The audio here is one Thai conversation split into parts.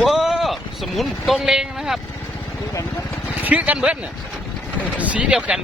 ว้าวสมุนตรงเลงนะครับชื่อกันเบิดเนี่ยสีเดียวกัน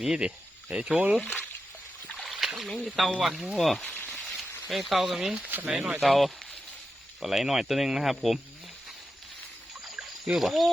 นี่ดิใส่โชว์ดูแมงอีเตาว่ะโอ้แมงเตากับนี้ไหนหน่อยเตาปลาไหลหน่อยตัวหนึงนะครับ ผมคือบ่โอ้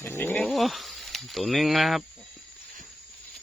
โอ้ตัวหนึงนะครับ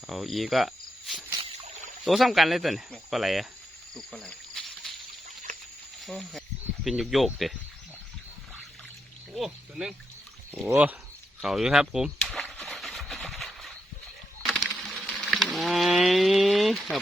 เอาอีกก็ตัวซ้ำกันเลยตัวนี้ปลาไหลอะถูกปะไหนโอ้ เป็นโยกโยกๆเด้โอ้ตัวหนึงโอ้เขาอยู่ครับผมไม่ครับ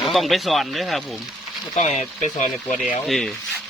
บ่ต้องไปสอนเลยครับ ผมไม่ต้องไปซอยในตัวเดียวเอ้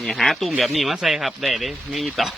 นี่หาตุ้มแบบนี้มาใส่ครับ ได้เลยไม่มีเต่า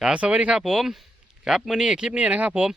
ครับสวัสดีครับ ผม ครับมื้อนี้คลิปนี้นะครับ ผม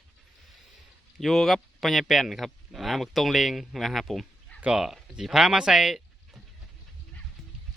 อยู่กับปัญญาแป้นครับหาบักตรงเลงนะครับ ผม ก็สีพามาใส่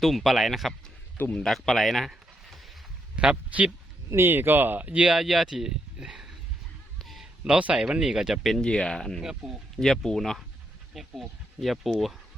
ตุ่มปลาไหลนะครับ ตุ่มดักปลาไหลนะ ครับคลิปนี้ก็เหยื่อเหยื่อที่เราใส่วันนี้ก็จะเป็นเหยื่ออันเนื้อปูเหยื่อปูเนาะเนื้อปูเหยื่อปู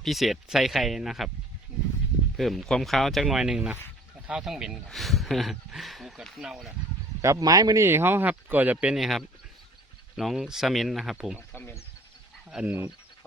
พิเศษใส่ไข่นะครับ เพิ่มความขาวจักหน่อยหนึ่งนะเท้าทั้งเหม็นปูกัดเน่าแหละครับไม้มือนี้เขาครับ ก็จะเป็นนี่ครับ น้องสมินนะครับ ผมคอมเมนต์อัน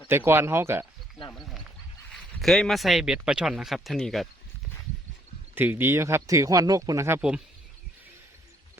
แต่ก่อนเขาก็หน้ามันหาย เคยมาใส่เบ็ดปลาช่อนนะครับท่านี่ก็ถือดีนะครับ ถือหวานนกพุ่นนะครับ ผม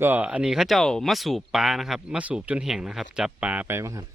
ก็อันนี้เขาเจ้ามาสูบปลานะครับ มาสูบจนแห้งนะครับ จับปลาไปบ้างครับ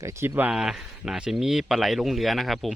ก็คิดว่าน่าจะมีปลาไหลลงเหลือนะครับ ผม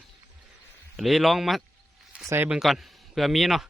เลยลองมาใส่เบิ่งก่อนเพื่อมีเนาะ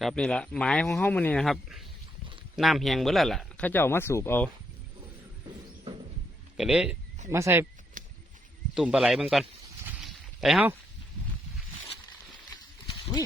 ครับนี่ละไม้ของเขามันนี่นะครับน้ำแห้งเบิดแล้วล่ะเขาเจ้ามาสูบเอาก็เลย มาใส่ตุ่มปลาไหลเบิ่งก่อน ไปเฮาอุ้ย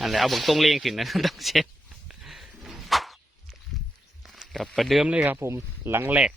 อันไหนเอาบังตรงเลงขึ้นนะต้องเช็ดกลับประเดิมเลยครับ ผมหลังแหลก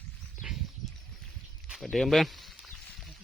ประเดิมเบิ้ง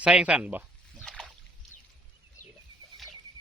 ใส่ยังสั่นบ่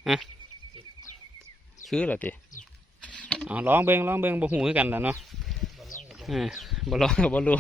ฮะซื้อเหรอติอ๋อลองเบิ้งลองเบิ้งบ่หูคือกันแล้วเนาะเออบอลองกับบอลู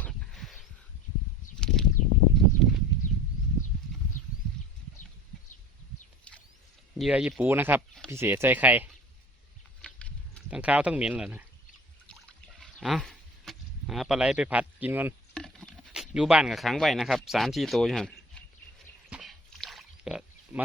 เหยื่อญี่ปูนะครับ พิเศษใส่ไข่ทั้งข้าวทั้งเหม็นเลยนะเอาหาปลาไหลไปผัดกินก่อนอยู่บ้านกับขังไว้นะครับสามชีโตวอยู่หันก็มา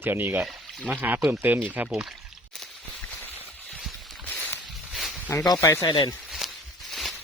เที่ยวนี้ก็มาหาเพิ่มเติมอีกครับผมอันก็ไปใส่เลน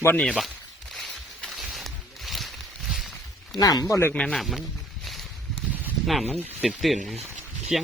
บอนนี่ปะน้ำบ่เลิกแม่น้ำมันน้ำมันตื่นตื่นๆนะเคียง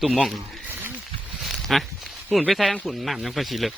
ตุ่มมองฮะหุ่นไปใส่ทั้งฝุ่นน้ำยังไปสีเลิก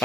ไป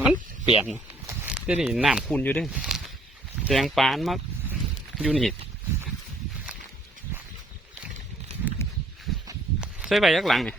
มันเปลี่ยนเดี๋ยวนี้น้ำคุณอยู่ด้วยแจงปานมักยูนี่ ใส่ใบยักหลังเนี่ย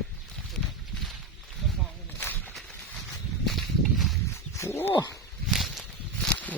โอ้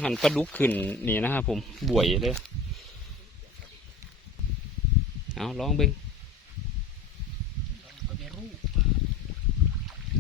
หันปลาดุกขึ้นนี่นะครับผมบวยเลย เอาลองเบิ้ง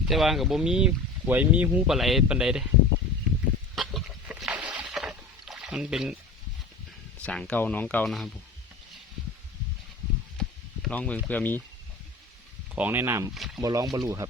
แต่ว่ากับบ่มีหวยมีหูปลาไหลปันใดเด้ มันเป็นสางเก่าน้องเก่านะครับผมลองเบิ่งเพื่อมี ของในน้ำบ่ร้องบ่รู้ครับ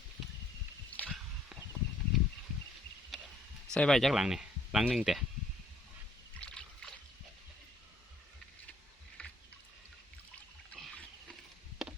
ใส่ใบจักหลังเนี่ยหลังหนึ่งแต่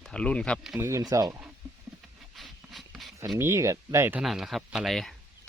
ถ้ารุ่นครับ มือเงินเศร้าขันมีก็ได้เท่านั้นแหละครับอะไร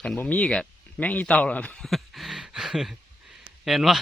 ขันบ่มีก็แม่งอีเต่าครับ เห็นว่า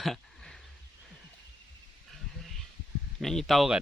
แม่งอีเตาก็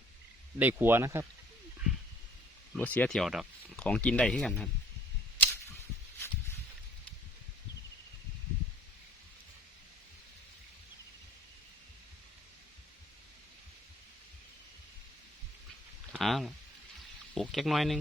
ได้ขัวนะครับ บ่เสียเที่ยวดอกของกินได้ที่กันครับอ่าปลูกแค่น้อยหนึง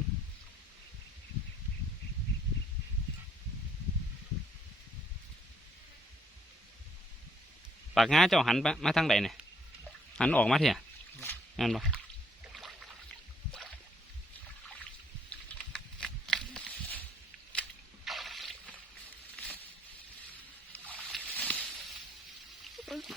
ปากงาเจ้าหันมาทางใดเนี่ยหันออกมาเถอะนั่นบ่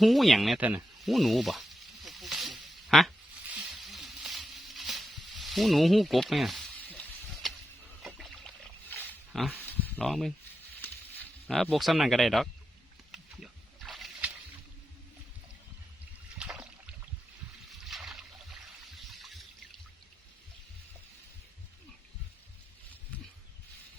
หูอย่างเนี้ยท่านน่ะหูหนูบ่ฮะหูหนูหูกบเนี้ยฮะลองมึงอะบกซ้ำนั่นก็ได้ดอก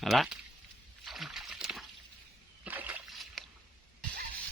เอาละ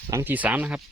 หลัง ที่สามนะครับ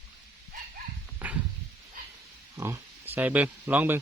เอาใส่เบิ้งลองเบิ้ง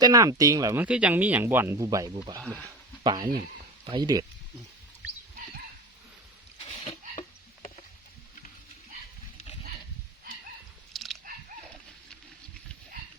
แต่น้ำติงเหรอมันคือยังมีอย่างบ่อนบูใบบูบะป่าเนี่ยป่าอีเดือด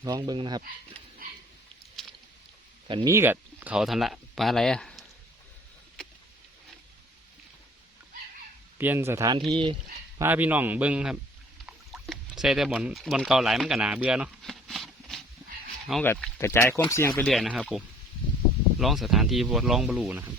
ลองเบิ้งนะครับกันมีกับเขาทันละปลาอะไรอะ ปลี่ยนสถานที่พาพี่น้องเบิ้งครับใส่แต่บนบนเก่าหลายมันก็น่าเบื่อเนาะเอากับกระจายความเสี่ยงไปเรื่อยนะครับผมลองสถานที่บลองบรูนะครับ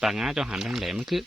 ปากงาเจ้าหันทางไหนมันคือ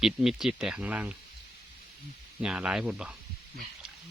ปิดมิดจิตแต่ข้างล่างหญ้าหลายพุดบ่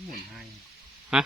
หมุนให้ฮะ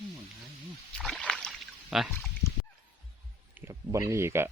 หมุนให้แล้วบอนนี่ก็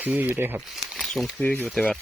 คืออยู่ได้ครับทรงคืออยู่แต่ว่า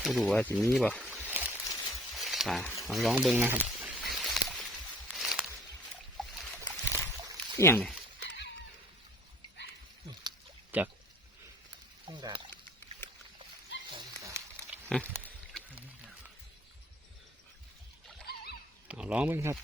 ไม่รู้ว่าสิมีบ่ป่าลองลองเบิ่งนะครับอหย่างเนี่ยต้องดั ดเอาลองเบิ่งครับ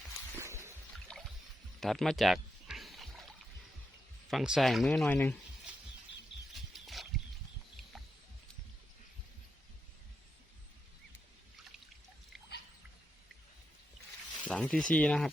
ตัดมาจากฝั่งซ้ายมือหน่อยหนึ่งหลังที่สี่นะครับ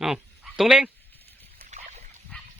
เอาตรงเล้ง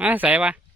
มาใส่ปะ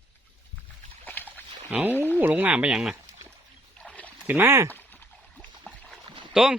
เอาลงน้ำไปหยังน่ะขึ้นมาตรง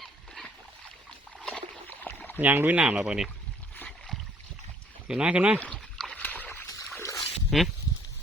ยังลุยน้ำแล้วปะนี่ขึ้นมาขึ้นมา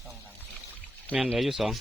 ต้องดังแม่นเหลืออยู่สอง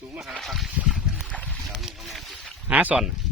สูงมาหาครับดาวนี่เขาแม่นสิหาสอนส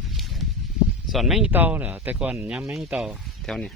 อนแมงอีเตาเหรอแต่ก่อนยำแมงอีเตาแถวเนี้ย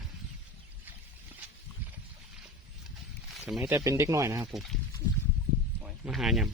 สมัยแต่เป็นเด็กน้อยนะครับผมมาหายำ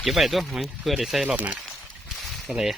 เก็บไว้ตัวหอยเพื่อได้ใส่รอบหน้าก็เลย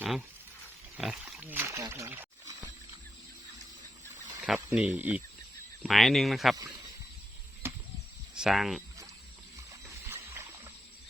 เอา ครับนี่อีกหมายหนึ่งนะครับ สร้าง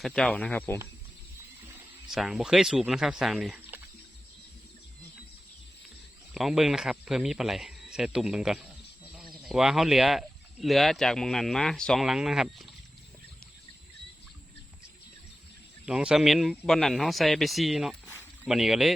ข้าเจ้านะครับ ผมสร้างบ่เคยสูบนะครับสร้างนี่ลองเบิ้งนะครับ เพื่อมีปลาไหลใส่ตุ่มเบิ้งก่อน ว่าเขาเหลือเหลือจากมองนั้นมาสองหลังนะครับลองสมินบนนั้นเขาใส่ไปซีเนาะบันนี้ก็เลย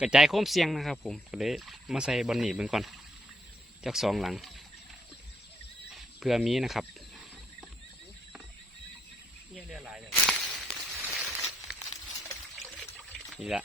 กระจายโค้มเสียงนะครับ ผมก็เลยมาใส่บนนี้เบิ้งก่อนจากสองหลัง เพื่อมีนะครับ เนี่ยเรียหลายเลย นี่แหละ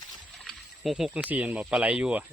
ฮุกฮุกจังสี่มันบอกปลาไหลอยู่อะ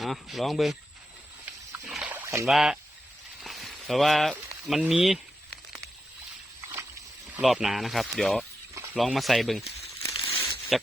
อะลองเบิ้งขันว่าแต่ว่ามันมี รอบหนานะครับ เดี๋ยวลองมาใส่เบิ้งจาก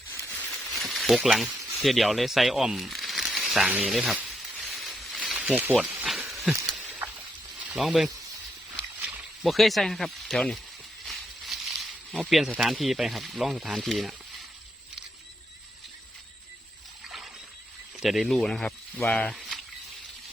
ปุกหลังเทียเดียวเลยใส่อ้อมสางนี้เลยครับหกปวดลองเบิ้งบ่เคยใส่นะครับ แถวนี้เอาเปลี่ยนสถานที่ไปครับ ลองสถานที่นะ จะได้รู้นะครับ ว่า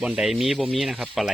บนใดมีบ่มีนะครับปลาไหล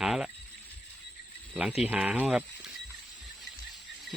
หาละหลังที่หาเขาครับ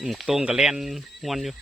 อืมตรงกับแลนมวนอยู่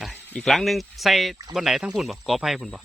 อะอีกหลังหนึ่งใส่บนไหนทั้งพุ่นบ่กอไผ่พุ่นบ่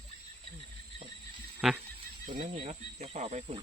ตัวนั้นนี่เนาะจะฝ่าไปฝุ่น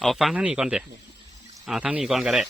เอาฟังทั้งนี้ก่อนเดี๋ยว เอาทั้งนี้ก่อนก็ได้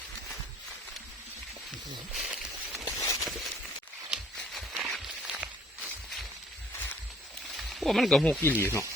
โอ้มันก็หกอีหลีเนาะ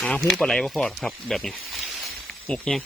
หาหูปลาไหลบ่พอหรอครับ แบบนี้หกยัง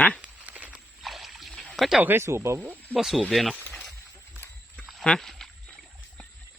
ฮะก็เจ้าเคยสูบบ่บ่บ่สูบเลยเนาะฮะ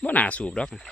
บ่หน่าสูบดอกนะ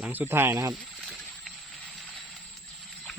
หลังสุดท้ายนะครับ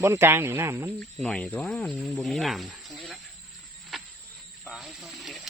บนกลางนี่น้ำมันหน่อยตัวมันบ่มีน้นี่ลาให้ต้องเยอะ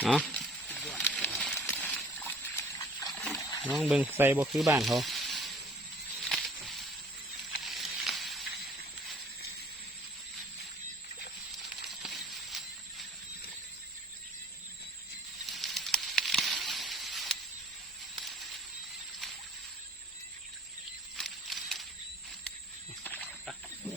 ำเนาะลองเบิ่งใส่บ่คือบ้านเขา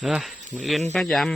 เออมืออื่นพยายาม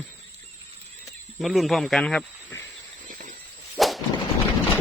มารุ่นพร้อมกันครับ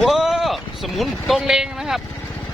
ว้าวสมุนตรงเลงนะครับ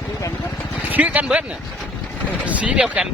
คือกันครับชื่อกันเบิดเนี่ยสีเดียวกัน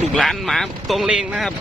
ลูกหลานหมาตรงเลงนะครับ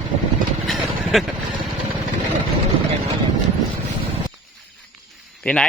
เป็นไหน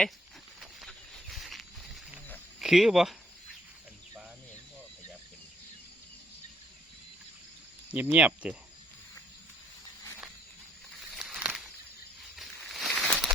คือบ่ ป่านี่ก็ขยับเป็น เงียบๆจ้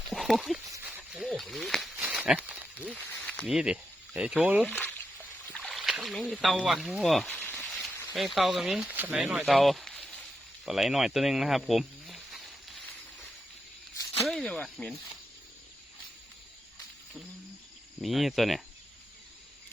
โอ้ยโอ้นี่นี่ดิใส่โชว์ดูแมงเตาอะโอ้แมงเตากับนี้ไหนหน่อยเตาปลาไหลหน่อยตัวหนึงนะครับผมเฮ้ยเดี๋ยวว่ะเหม็นมีตัวเนี่ย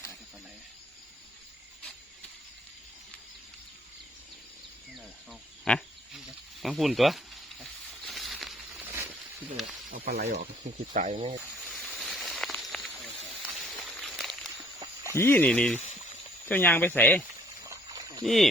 อาจจะปลาไหลเอา ต้องพุ่นตัวเอาปลาไหลออกคิดตายไหมยี่นี่นี่เจ้ายางไปใส่นี่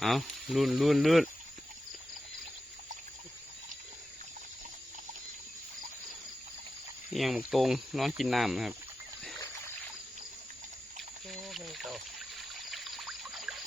เอาลุ่นลุ่นลุ่นเอียงหมกตรงนอนกินน้ำนะครับโอ้แมงเตา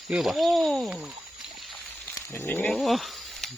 คือบ่โอ้เห็นอีกนึงโอ้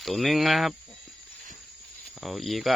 ตัวหนึ่งนะครับ เอาอีกก็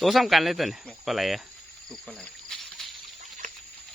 ตัวซ้ำกันเลยตัวนี้ปลาไหลอะสุกปลาไหล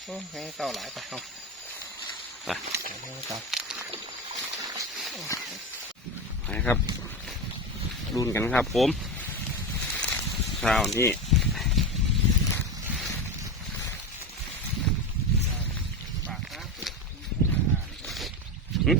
โอ้แมงเตาหลายปะเอาไปแมงเตานะครับรุ่นกันครับผมเช้านี้ ปากนะเปิด เป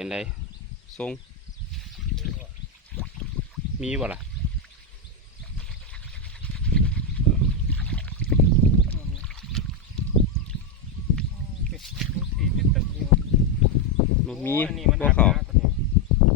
็นไรทรงมีบ่ล่ะสี่เป็นตึกนี่บ่มีโอ้อันนี้นบ่เขาอาบน้ำตัวนี้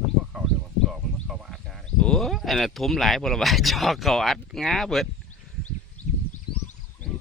มันบ่เขาเดี๋ยวมันดอกมันบ่เขามาอาบน้ำเลยโอ้อันนั้นทมหลายบ่ละว่าจอกเขาอัดงาเบิด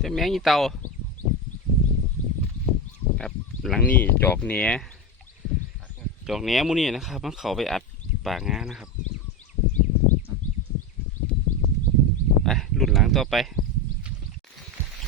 มีแมงอีเตาครับหลังนี้จอกเนียอาบน้ำจอกเนียหมูนี่นะครับ มันเข้าไปอัดปากงานะครับไปรุ่นหลังต่อไป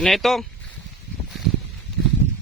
ไหนต้อง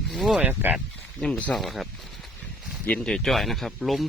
โอ้ยอากาศยังไม่เศร้าครับ เย็นจ่อยๆนะครับลม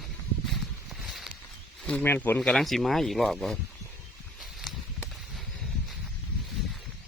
แม่นฝนกำลังสีมาอีกรอบครับ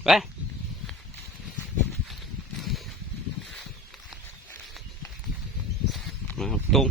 ไป นะครับตรง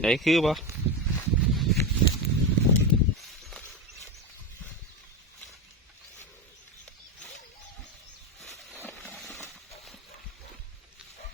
ไหนคือบ่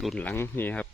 รุ่นหลังนี่ครับ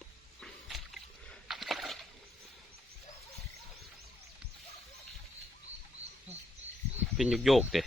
เป็นโยกโยกเตะ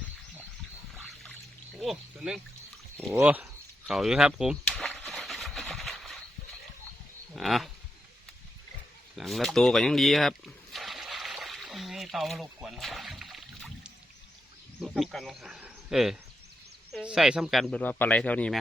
โอ้ตัวนึงโอ้ เขาอยู่ครับผม อะหลังละตัวก็ยังดีครับนี่เตามาลบกวนเราตัวเท่ากันมั้งเออใส่ซ้ำกันเป็นว่าปลาไหลแถวนี้ไหม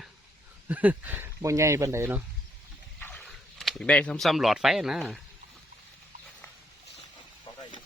บ่ใหญ่ปานใดเนาะอยากได้ซ้ำๆหลอดไฟนะ เขาได้อยู่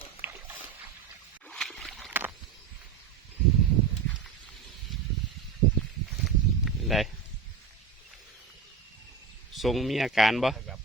ได้ ทรงมีอาการบ่ขยับ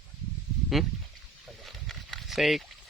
ใส่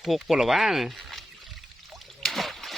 พวกปลวาน่ะ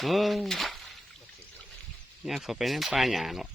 เออยากเข้าไปในป่าหญ้าเนาะ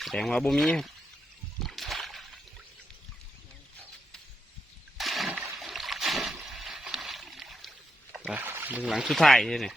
แสดงว่าบ่มีครับไปเบื้องหลังสุดท้ายนี่เนี่ย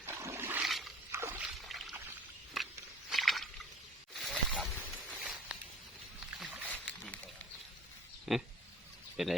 เป็นไร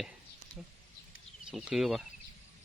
สมคือปะ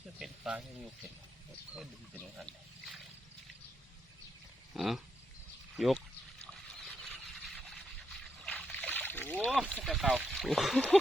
จะเป็นฟ้าที่มีเป็นก็ดึงเป็นอันเอ๋อยกโอ้กระเตาโอ้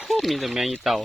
โหมีแต่แมงอีเต่า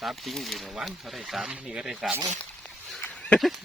สามจริงอยู่ในวันเขาได้สามนี่ก็ได้สามมั้ง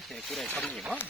แต่กูได้คำนี้มั้ง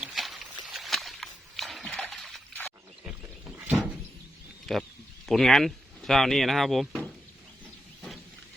ผลงานเช้านี้นะครับผม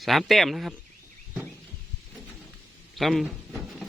สามแต้มนะครับซ้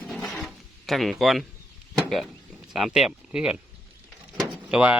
ำขังก่อนก็สามแต้มคือกันแต่ว่า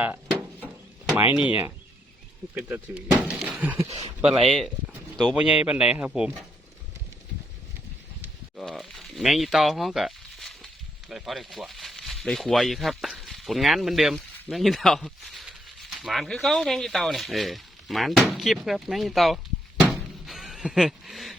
ไม้นี่อะเป็นตะถือปลาไหลตัวปลาใหญ่ปันไดครับผม ก็แมงอีเตาเขาก็ได้เพราะได้ขวดได้ขัวอีกครับ ผลงานเหมือนเดิม แมงอีเตาหมานคือเขาแมงอีเตาเนี่ยเออหมานทุกคลิปครับแมงอีเตา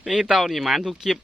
แมงอีเตานี่หมานทุกคลิป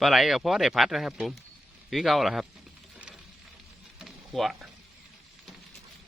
ปลาไหลกับพ่อได้พัดนะครับ ผมคือเก่าเหรอครับขวด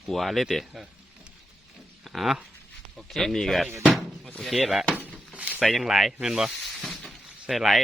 หัวเลยเตะเอออ้าวโอเคทำนี่ก็โอเคละใส่หยังหลายแม่นบ่ใส่หลาย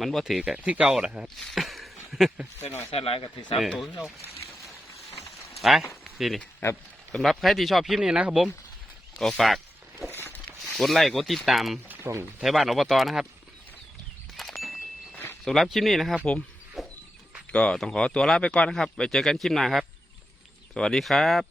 มันบ่ถือกับที่เก่าเหรอครับใส่หน่อยใส่หลายกับที่สามเออตัวที่เราไปนี่นี่ครับสำหรับใครที่ชอบคลิปนี้นะครับผมก็ฝาก กดไลค์กดติดตามช่องไทยบ้านอบตนะครับสำหรับคลิปนี้นะครับ ผม ก็ต้องขอตัวลาไปก่อนนะครับ ไปเจอกันคลิปหน้าครับ สวัสดีครับ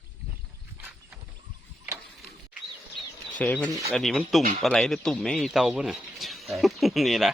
เชมันอันนี้มันตุ่มปลาไหลหรือตุ่มแม่งอีเตาปะเนี่ยนี่แหละ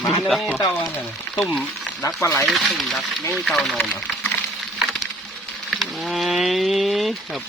หมานแมงอีเตาอะไรตุ่มดักปลาไหลตุ่มดักแมงอีเตาหน่อยเนาะไม่ครับ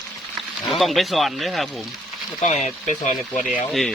บ่ต้องไปสอนเลยครับ ผมไม่ต้องไปซอยในปัวเดียวเอ้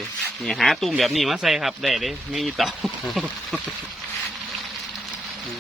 นี่หาตุ่มแบบนี้มาใส่ครับ ได้เลยไม่มีเต่า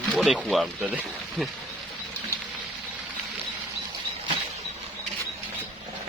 โอ้ได้ขวบตัวเลย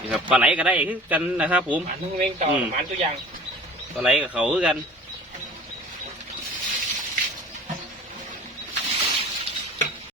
นี่ครับปลาไหลก็ได้คือกันนะครับผมหมานทั้งแมงเตาอืมหมานตัวอย่างปลาไหลกับเขาคือกัน